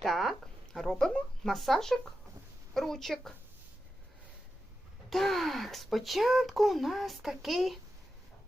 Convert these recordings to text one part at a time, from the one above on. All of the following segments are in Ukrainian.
Так, робимо масажик ручок. Так, спочатку у нас такий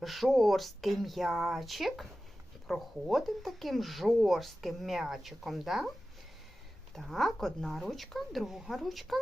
жорсткий м'ячик. Проходимо таким жорстким м'ячиком, да? Так, одна ручка, друга ручка.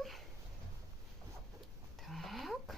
Так.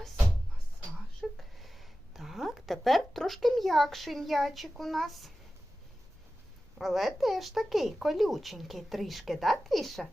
Ось масажик. Так, тепер трошки м'якший м'ячик у нас. Але теж такий колюченький трішки, да, Тріша?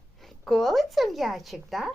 Колиться м'ячик, да?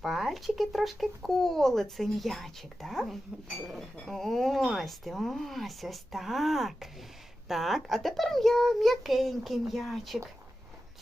Пальчики трошки колиться м'ячик, да? Ось, ось, ось так. Так, а тепер м'я, м'якенький м'ячик.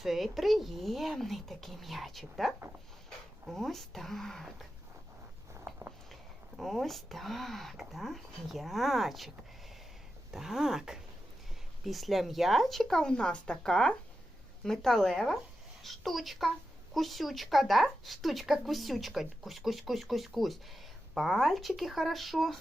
Цей приємний такий м'ячик, так? Ось так. Ось так, так, м'ячик. Так. Після м'ячика у нас така металева штучка, кусючка, да? Штучка, кусючка. Кусь, кусь, кусь, кусь, кусь. Пальчики хорошо.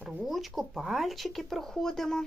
Ручку, пальчики проходимо.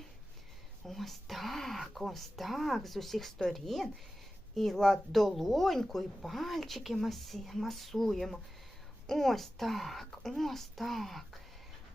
Ось так, ось так, з усіх сторін. І долоньку, і пальчики масуємо. Ось так, ось так.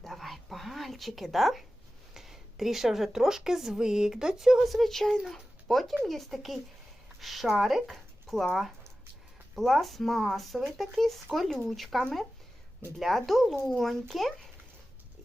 Давай пальчики, да? Тріша вже трошки звик до цього, звичайно. Потім є такий шарик пла, пластмасовий такий з колючками для долоньки.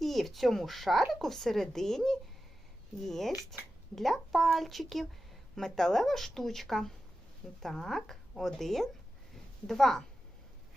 І в цьому шарику всередині є для пальчиків металева штучка. Так, один, два.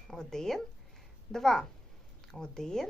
Один, два. Один,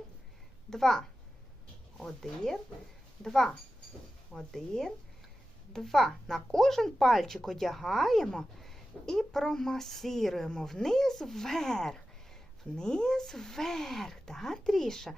два. Один, два. Один, два. На кожен пальчик одягаємо і промасируємо вниз вверх. Вниз вверх, да, Тріша?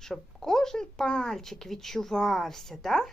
Щоб кожен пальчик відчувався, да?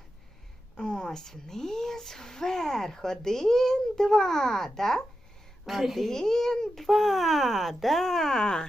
Ось вниз вверх. Один, два, да? Один, два, да.